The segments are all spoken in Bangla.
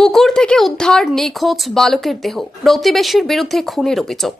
পুকুর থেকে উদ্ধার নিখোঁজ বালকের দেহ। প্রতিবেশীর বিরুদ্ধে খুনের অভিযোগ।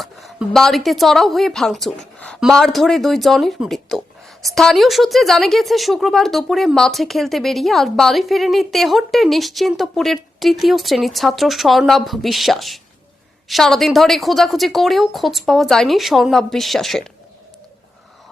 বাড়িতে চড়াও হয়ে ভাঙচুর। মারধরে দুই জনের মৃত্যু। স্থানীয় সূত্রে জানা গিয়েছে, শুক্রবার দুপুরে মাঠে খেলতে বেরিয়ে আর বাড়ি ফেরেনি তেহট্টে নিশ্চিন্তপুরের তৃতীয় শ্রেণির ছাত্র স্বর্ণাভ বিশ্বাস। সারাদিন ধরে খোঁজাখুঁজি করেও খোঁজ পাওয়া যায়নি স্বর্ণাভ বিশ্বাসের।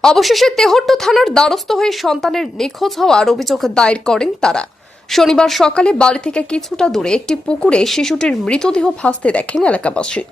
অবশেষে তেহট্ট থানার দ্বারস্থ হয়ে সন্তানের নিখোঁজ হওয়ার অভিযোগ দায়ের করেন তারা। শনিবার সকালে বাড়ি থেকে কিছুটা দূরে একটি পুকুরে শিশুটির মৃতদেহ ভাসতে দেখেন এলাকাবাসী।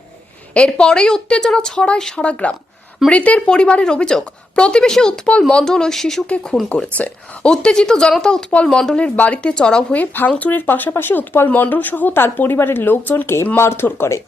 এরপরেই উত্তেজনা ছড়ায় সারা গ্রাম। মৃতের পরিবারের অভিযোগ, প্রতিবেশী উৎপল মণ্ডল ওই শিশুকে খুন করেছে। উত্তেজিত জনতা উৎপল মণ্ডলের বাড়িতে চড়াও হয়ে ভাঙচুরের পাশাপাশি উৎপল মণ্ডল সহ তার পরিবারের লোকজনকে মারধর করে।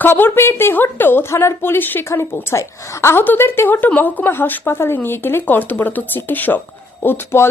খবর পেয়ে তেহট্ট থানার পুলিশ সেখানে পৌঁছায়। আহতদের তেহট্ট মহকুমা হাসপাতালে নিয়ে গেলে কর্তব্যরত চিকিৎসক উৎপল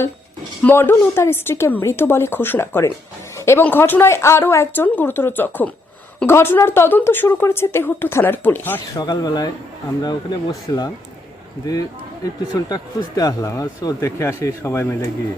মণ্ডল ও তার স্ত্রীকে মৃত বলে ঘোষণা করেন এবং ঘটনায় আরও একজন গুরুতর জখম। ঘটনার তদন্ত শুরু করেছে তেহট্ট থানার পুলিশ। আজ সকালবেলায় আমরা ওখানে বসছিলাম, যে এই পিছনটা খুঁজতে আসলাম চোর দেখে আসি সবাই মিলে গিয়ে।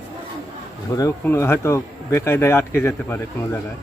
ধরেও কোনো হয়তো বেকায়দায় আটকে যেতে পারে কোনো জায়গায়।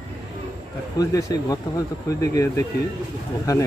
আর খুঁজতে সে গত হয়তো খুঁজতে গিয়ে দেখি ওখানে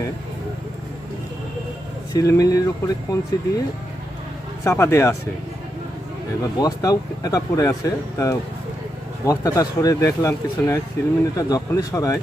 সিলমিলির উপরে কঞ্চি দিয়ে চাপা দেওয়া আছে। এবার বস্তাও এটা পড়ে আছে। তা বস্তাটা সরে দেখলাম পিছনে সিলমিলিটা যখনই সরায়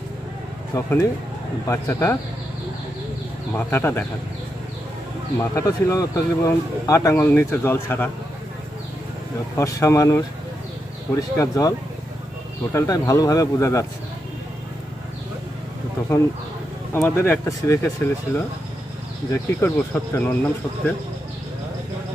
তখনই বাচ্চাটা মাথাটা দেখা মাথাটা ছিল তকরিবন আট আঙুল নিচে জল ছাড়া। ফর্সা মানুষ, পরিষ্কার জল, টোটালটাই ভালোভাবে বোঝা যাচ্ছে। তো তখন আমাদের একটা ছেলেকে ছেলে ছিল যে কী করব সত্যেন ওর নাম সত্যেন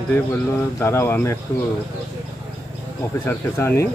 দিয়ে বলল দাঁড়াও আমি একটু অফিসারকে জানি।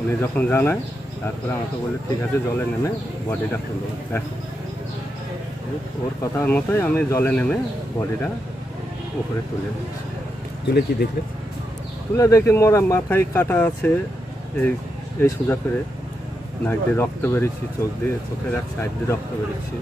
উনি যখন জানায় তারপরে আমাকে বলল ঠিক আছে জলে নেমে বডিটা তুলো দেখো ওর কথা মতোই আমি জলে নেমে বডিটা উপরে তুলে। তুলে কি দেখলে? তুলে দেখি মোরা মাথায় কাটা আছে এই এই সোজা করে। নাক দিয়ে রক্ত বেরিয়েছি চোখ দিয়ে চোখের এক সাইড দিয়ে রক্ত বেরিয়েছি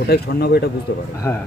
ওটাই স্বর্ণাভ এটা বুঝতে পারে। হ্যাঁ।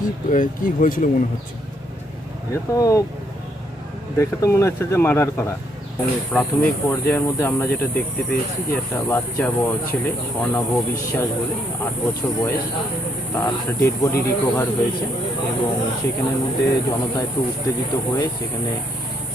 কি কি হয়েছিল মনে হচ্ছে? এ তো দেখে তো মনে হচ্ছে যে মার্ডার করা। এবং প্রাথমিক পর্যায়ের মধ্যে আমরা যেটা দেখতে পেয়েছি যে একটা বাচ্চা ব- ছেলে স্বর্ণাভ বিশ্বাস বলে আট বছর বয়স। তার ডেড বডি রিকভার হয়েছে এবং সেখানের মধ্যে জনতা একটু উত্তেজিত হয়ে সেখানে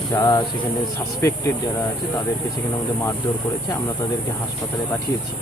যারা সেখানে সাসপেক্টেড যারা আছে তাদেরকে সেখানের মধ্যে মারধর করেছে। আমরা তাদেরকে হাসপাতালে পাঠিয়েছি।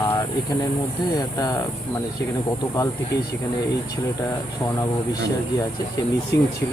আর এখানের মধ্যে একটা মানে সেখানে গতকাল থেকেই সেখানে এই ছেলেটা স্বর্ণাভ বিশ্বাস যে আছে সে মিসিং ছিল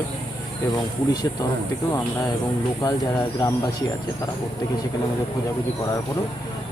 এবং পুলিশের তরফ থেকেও আমরা এবং লোকাল যারা গ্রামবাসী আছে তারা প্রত্যেকে সেখানে আমাদের খোঁজাখুঁজি করার পরেও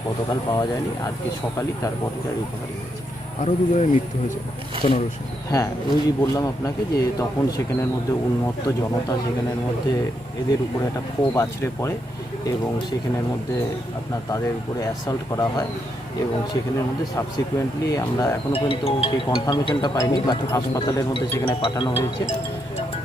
গতকাল পাওয়া যায়নি আজকে সকালই তার বডিটা রিকভারি হয়েছে। আরও দুজনের মৃত্যু হয়েছে হ্যাঁ ওই যে বললাম আপনাকে যে তখন সেখানের মধ্যে উন্মত্ত জনতা সেখানের মধ্যে এদের উপরে একটা ক্ষোভ আছড়ে পড়ে এবং সেখানের মধ্যে আপনার তাদের উপরে অ্যাসল্ট করা হয় এবং সেখানের মধ্যে সাবসিকুয়েন্টলি আমরা এখনও পর্যন্ত সেই কনফার্মেশনটা পাইনি বাকি হাসপাতালের মধ্যে সেখানে পাঠানো হয়েছে।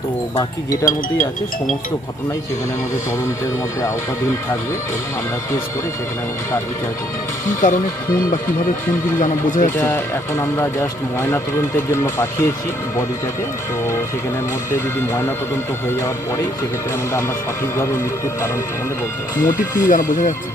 তো বাকি যেটার মধ্যেই আছে সমস্ত ঘটনাই সেখানের মধ্যে তদন্তের মধ্যে আওতাধীন থাকবে এবং আমরা কেস করে সেখানের মধ্যে তার বিচার করব। কি কারণে খুন বা কীভাবে খুন কিছু জানা বোঝা যাচ্ছে? এটা এখন আমরা জাস্ট ময়না তদন্তের জন্য পাঠিয়েছি বডিটাকে তো সেখানের মধ্যে যদি ময়না তদন্ত হয়ে যাওয়ার পরেই সেক্ষেত্রে মধ্যে আমরা সঠিকভাবে মৃত্যুর কারণ সম্বন্ধে বলতে মোটিভ কি জানা বোঝা যাচ্ছে?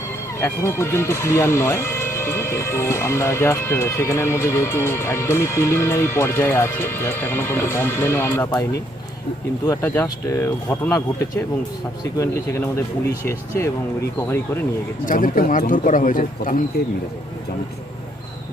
এখনও পর্যন্ত ক্লিয়ার নয় ঠিক আছে? তো আমরা জাস্ট সেখানের মধ্যে যেহেতু একদমই প্রিলিমিনারি পর্যায়ে আছে জাস্ট এখনও পর্যন্ত কমপ্লেনও আমরা পাইনি। কিন্তু একটা জাস্ট ঘটনা ঘটেছে এবং সাবসিকুয়েন্টলি সেখানে মধ্যে পুলিশ এসছে এবং রিকভারি করে নিয়ে গেছে। যাদেরকে মারধর করা হয়েছে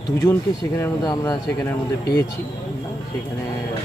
দুজনকে সেখানের মধ্যে আমরা সেখানের মধ্যে পেয়েছি। সেখানে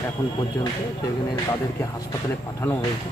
এখন পর্যন্ত সেখানে তাদেরকে হাসপাতালে পাঠানো হয়েছে।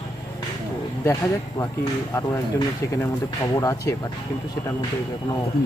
দেখা যাক বাকি আরও একজনের সেখানের মধ্যে খবর আছে বাট কিন্তু সেটার মধ্যে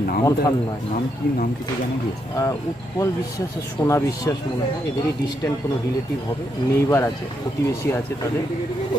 নাম কনফার্ম নয়। নাম কি নাম কিছু জানা গিয়েছে? উৎপল বিশ্বাস আর সোনা বিশ্বাস মনে হয় এদেরই ডিস্ট্যান্ট কোনো রিলেটিভ হবে নেইবার আছে প্রতিবেশী আছে তাদের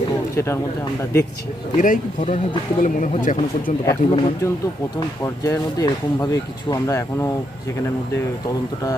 তো সেটার মধ্যে আমরা দেখছি। এরাই কি ঘটনা যুক্ত বলে মনে হচ্ছে এখনও পর্যন্ত এখনও পর্যন্ত প্রথম পর্যায়ের মধ্যে এরকমভাবে কিছু আমরা এখনও সেখানের মধ্যে তদন্তটা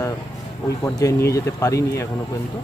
ওই পর্যায়ে নিয়ে যেতে পারিনি এখনও পর্যন্ত।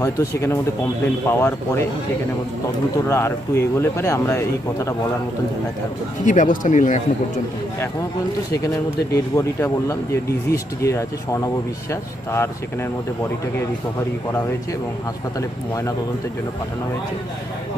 হয়তো সেখানের মধ্যে কমপ্লেন পাওয়ার পরে সেখানে তদন্তরা আর একটু এগোলে পারে, আমরা এই কথাটা বলার মতন জায়গায় থাকব। কী কী ব্যবস্থা নিলেন এখনও পর্যন্ত? এখনও পর্যন্ত সেখানের মধ্যে ডেড বডিটা বললাম, যে ডিজিজড যে আছে স্বর্ণব বিশ্বাস তার সেখানের মধ্যে বডিটাকে রিকভারি করা হয়েছে এবং হাসপাতালে ময়না তদন্তের জন্য পাঠানো হয়েছে।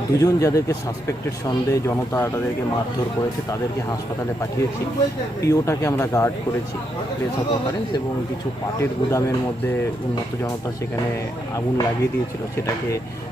দুজন যাদেরকে সাসপেক্টেড সন্দেহে জনতা তাদেরকে মারধর করেছে, তাদেরকে হাসপাতালে পাঠিয়েছি। পিওটাকে আমরা গার্ড করেছি প্লেস অফ অফারেন্স এবং কিছু পাটের গুদামের মধ্যে উন্নত জনতা সেখানে আগুন লাগিয়ে দিয়েছিল, সেটাকে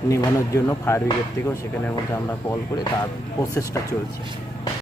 নেভানোর জন্য ফায়ার ব্রিগেড থেকেও সেখানের মধ্যে আমরা কল করে তার প্রসেসটা চলছে।